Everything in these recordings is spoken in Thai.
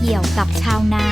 เหยี่ยวกับชาวนา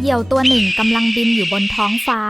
เหยี่ยวตัวหนึ่งกำลังบินอยู่บนท้องฟ้า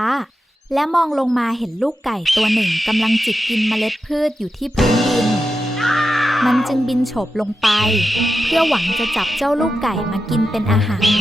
และมองลงมาเห็นลูกไก่ตัวหนึ่งกำลังจิกกินเมล็ดพืชอยู่ที่พื้นดิน มันจึงบินโฉบลงไป เพื่อหวังจะจับเจ้าลูกไก่มากินเป็นอาหาร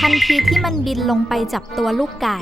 ทันทีที่มันบินลงไปจับตัวลูกไก่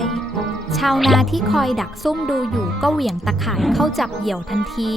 ชาวนาที่คอยดักซุ่มดูอยู่ก็เหวี่ยงตะข่ายเข้าจับเหยี่ยวทันที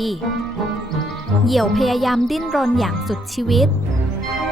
เหยี่ยวพยายามดิ้นรนอย่างสุดชีวิต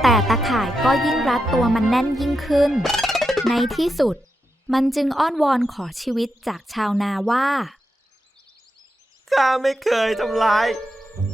แต่ตะข่ายก็ยิ่งรัดตัวมันแน่นยิ่งขึ้น ในที่สุด มันจึงอ้อนวอนขอชีวิตจากชาวนาว่าข้าไม่เคยทำร้าย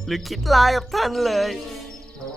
หรือคิดร้ายกับท่านเลย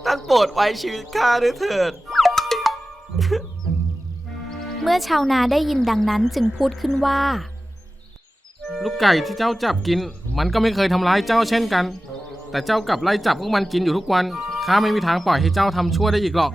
ท่านโปรดไว้ชีวิตข้าด้วยเถิด เมื่อชาวนาได้ยินดังนั้นจึงพูดขึ้นว่า ลูกไก่ที่เจ้าจับกิน มันก็ไม่เคยทำร้ายเจ้าเช่นกัน แต่เจ้ากลับไล่จับพวกมันกินอยู่ทุกวัน ข้าไม่มีทางปล่อยให้เจ้าทำชั่วได้อีกหรอก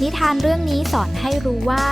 นิทานเรื่องนี้สอนให้รู้ว่า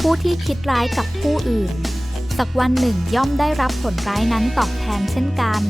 ผู้ที่คิดร้ายกับผู้อื่น สักวันหนึ่งย่อมได้รับผลร้ายนั้นตอบแทนเช่นกัน